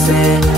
人生悪い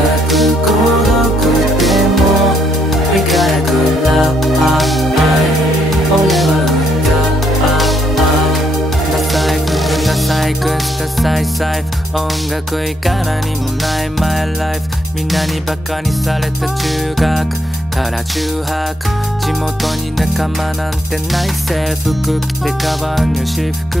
財布音楽以外何もない。My life. みんなにバカにされた中学。から中泊地元に仲間なんてない。制服着てカバンに私服。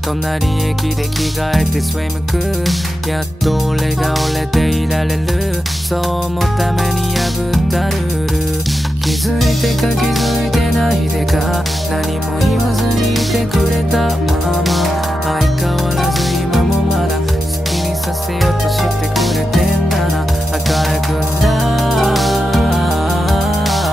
隣駅で着替えてスウィムクやっと俺が俺でいられる。そう思うために破った。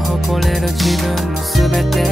誇れる自分の全て。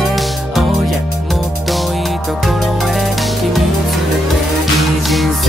Oh yeah もっといいところへ君を連れて。いい人生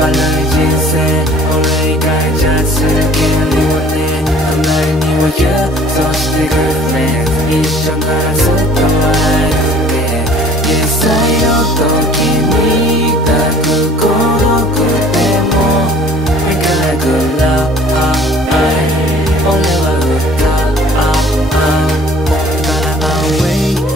悪い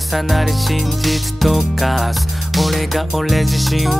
重なり真実とかす。俺が俺自身を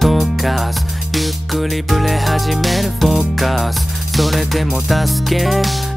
溶かす。ゆっくりブレ始めるフォーカスそれでも助け。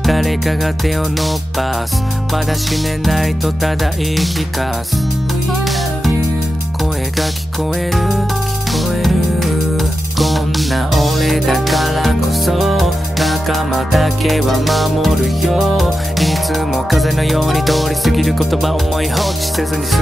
誰かが手を伸ばす。まだ死ねないとただ言い聞かす。声が聞こえる。仲間だけは守るよ。いつも風のように通り過ぎる言葉思い放置せずに救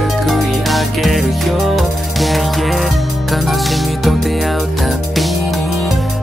い上げるよ。Yeah yeah 悲しみと出会うたびに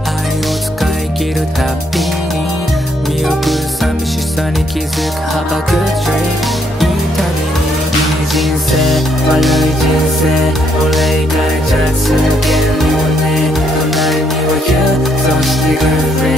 愛を使い切るたびに見送る寂しさに気づく Have a good dream い。い旅にいい人生悪い人生俺以外じゃ続けるよね。隣には You そして Good friend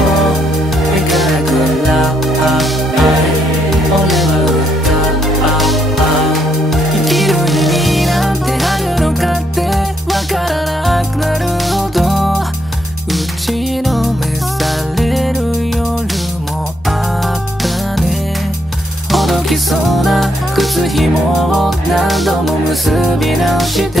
そうな靴紐を何度も結び直して。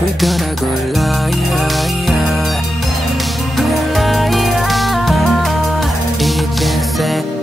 We gotta go lie いい人生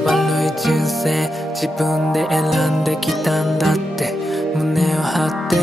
悪い人生自分で選んできたんだって。胸を張って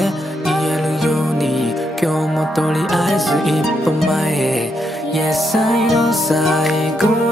言えるように今日もとりあえず一歩前へ。Yes I の最後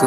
俺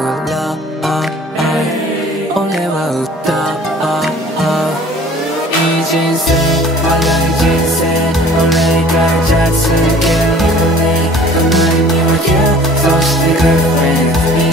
は歌う「いい人生笑い人生」「俺以外じゃ続けるのに」「隣には Q そして Good friends」